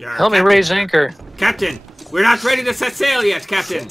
Yarr, Help me raise anchor. Captain, we're not ready to set sail yet, Captain.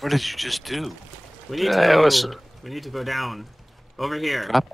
What did you just do? We need to Uh, it go. was- We need to go down. Over here. Drop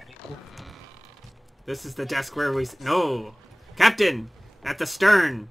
This is the desk where we. No, Captain, at the stern.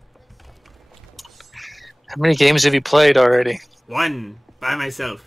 How many games have you played already? One by myself.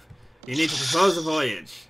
You need to propose a voyage.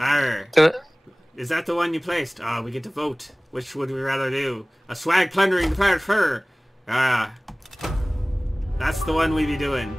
Arr. Uh, Is that the one you placed? Ah, we get to vote. Which would we rather do? A swag plundering the pirate fur. Ah. That's the one we be doing.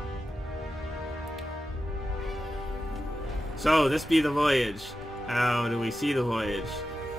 So, this be the voyage. How do we see the voyage?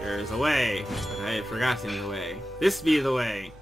There's a way, but I have forgotten the way. This be the way.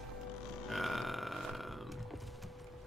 Um,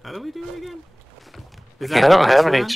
how do we do it again? Is I don't have any. one?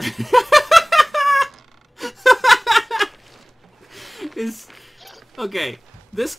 is okay. This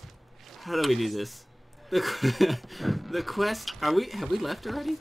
how do we do this? The the quest are we have we left already?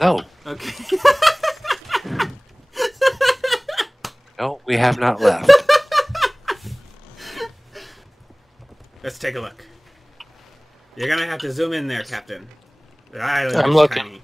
No, Okay. no, we have not left. Let's take a look. You're gonna have to zoom in there, Captain. The island I'm is looking. tiny.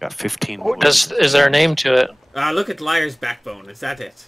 Got 15 Does, is there a name to it? Uh, look at Liar's backbone. Is that it?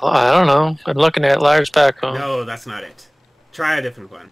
Oh, I don't know. I'm looking at Liar's back home. No, that's not it. Try a different one.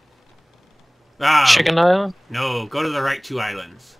Ah, Chicken Island? No, go to the right two islands.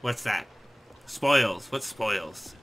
What's that? Spoils. What spoils?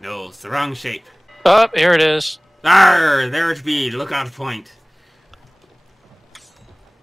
No, it's the wrong shape. Oh, here it is. Arr, there it be. Lookout point.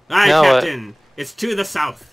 Aye, Now what? Captain. It's to the south.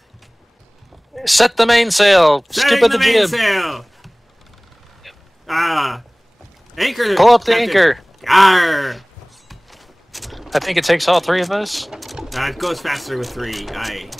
Set the mainsail. Setting Skip the the jib. mainsail. Ah, anchor. Pull up the Captain. anchor. Arr. I think it takes all three of us. Uh, it goes faster with three. Aye.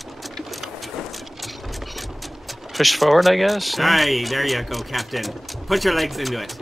Push forward, I guess. Aye, there you go, Captain. Put your legs into it.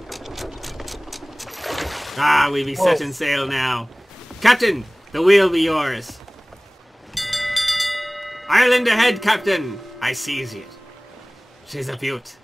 Ah, we be Whoa. setting sail now. Captain, the wheel be yours. Ireland ahead, Captain. I sees it. She's a beaut.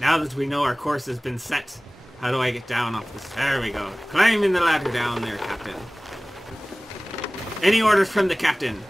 Now that we know our course has been set, how do I get down off this? There we go. Climbing the ladder down there, Captain. Any orders from the captain?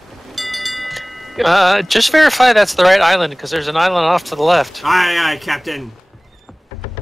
Uh, just verify that's the right island, because there's an island off to the left. Aye, aye, Captain.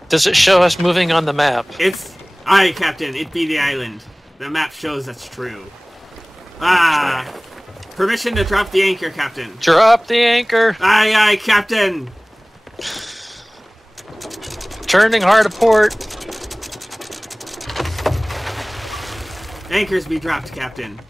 Does it show us moving on the map? It's aye, Captain. It be the island. The map shows that's true. Ah, permission to drop the anchor, Captain. Drop the anchor. Aye, aye, Captain. Turning hard to port. Anchors be dropped, Captain.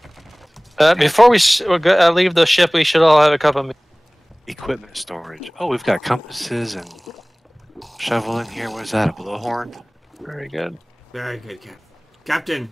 Uh, before we s- uh, go- uh, leave the ship, we should all have a cup of. Equipment storage. Oh, we've got compasses and shovel in here. What is that? A blowhorn? Very good. Very good, Cap. Captain,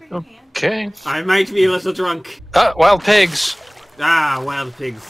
Okay. I might be a little drunk. Uh, wild pigs. Ah, wild pigs.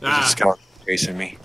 There's a Ah, skeleton chasing me.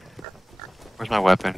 Where's my weapon?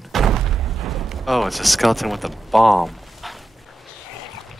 Oh, it's a skeleton with a bomb.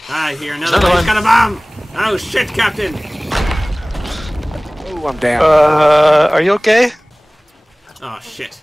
I hear another Another one's one. got a bomb. Oh shit, Captain. Oh, I'm down. Uh, are you okay? Oh shit.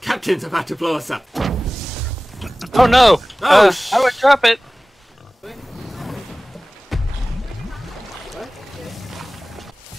Captain's about to blow us up. Oh no! Oh, uh, sh- how do I drop it?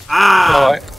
Ah. Oh,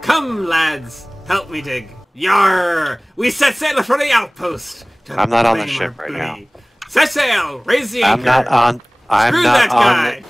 Come, lads, help me dig. Yar! We set sail for the outpost. to I'm not on the claim ship our right now. booty. Set sail! Raise the anchor! I'm not on. I'm Screw not that on. guy! it.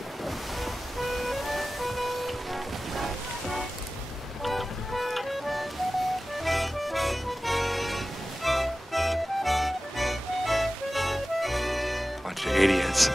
Bunch of idiots.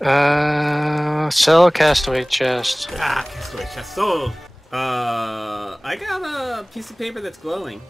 Uh, sell castaway chest. Ah, castaway chest sold. Uh, I got a piece of paper that's glowing.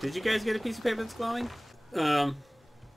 Did you guys get a piece of paper that's glowing? Um,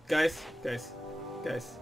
guys, guys, guys,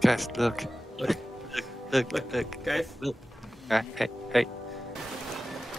Guys, look. Look. Look, look, look, look. guys. Uh, Hey, hey.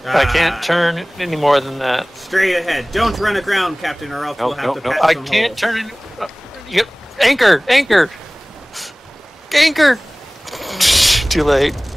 I Ah, can't turn any more than that. Straight ahead. Don't run aground, Captain, or else Nope, we'll have nope, to nope. patch I some can't holes. turn any. Uh, you, anchor! Anchor! Anchor! Too late.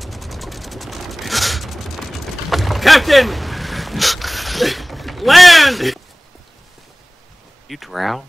Captain! Land! You drown?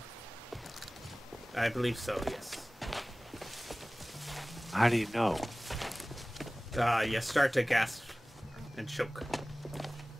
I believe so, yes. How do you know? Uh, you start to gasp and choke.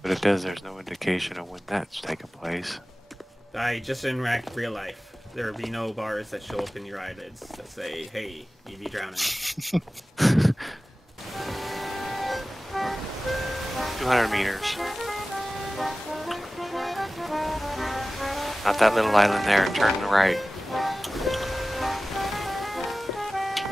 But it does. There's no indication of when that's taking place. I just in real life. There will be no bars that show up in your eyelids that say, hey, you be drowning. 200 meters. Not that little island there. Turn to the right.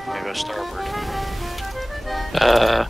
There go starboard. Uh,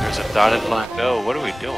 There's a dotted line. No, what are we doing?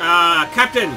Ah, Captain!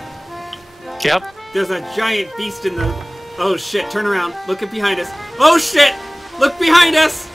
yep. There's a giant beast in the... Oh shit, turn around. Look at behind us. Oh shit! Look behind us!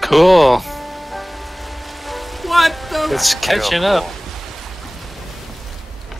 Cool. What the... It's catching up.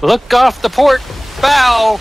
Look off the port bow.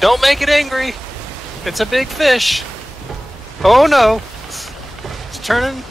Don't make it angry. It's a big fish. Oh no. It's turning.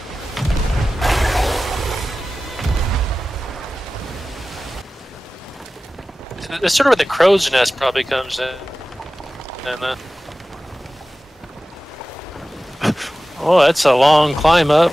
That's sort of where the crow's nest probably comes in. And uh, oh, that's a long climb up.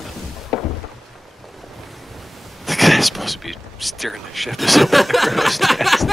The guy's supposed to be steering the ship is over the crow's nest.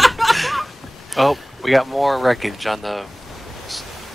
Oh, we got more wreckage on the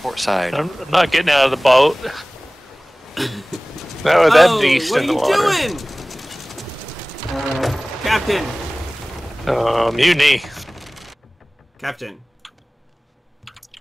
port side. I'm, I'm not getting out of the boat. Not with that oh, beast what in are the you water. doing? Captain! Uh, mutiny. Captain,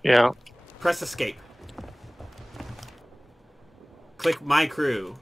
Yeah. press escape. Click my crew.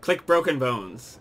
Click broken bones.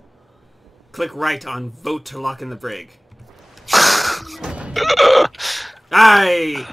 Click right on vote to lock in the brig. Aye!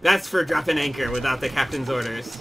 That's for dropping anchor without the captain's orders.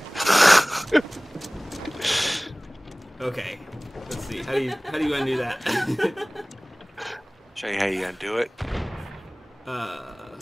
Okay. Let's see. How do you how do you undo that? Show you how you undo it. Uh,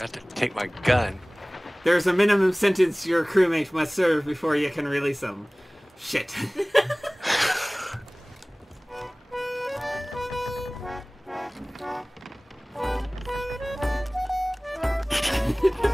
I have to take my gun. there's a minimum sentence your crewmate must serve before you can release them. Shit.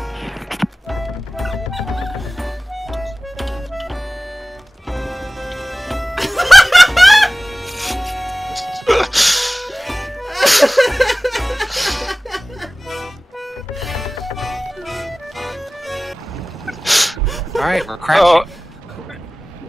All right, we're crashing. Oh,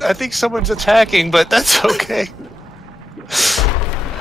I think someone's attacking, but that's okay.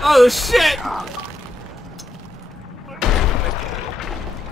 oh shit!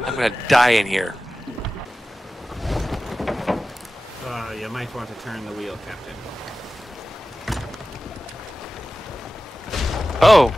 I'm gonna die in here. Uh, you might want to turn the wheel, Captain. Oh,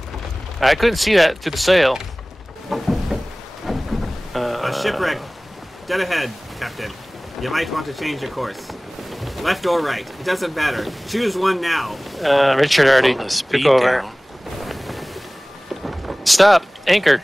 I couldn't see that through the sail. Uh, A shipwreck. Dead ahead, Captain. You might want to change your course. Left or right, it doesn't matter. Choose one now. Uh, Richard already Pull took over. down. Stop. Anchor.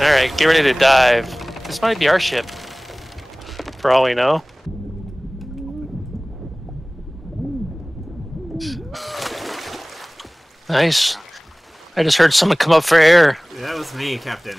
All right, get ready to dive. This might be our ship, for all we know. Nice. I just heard someone come up for air. That was me, Captain.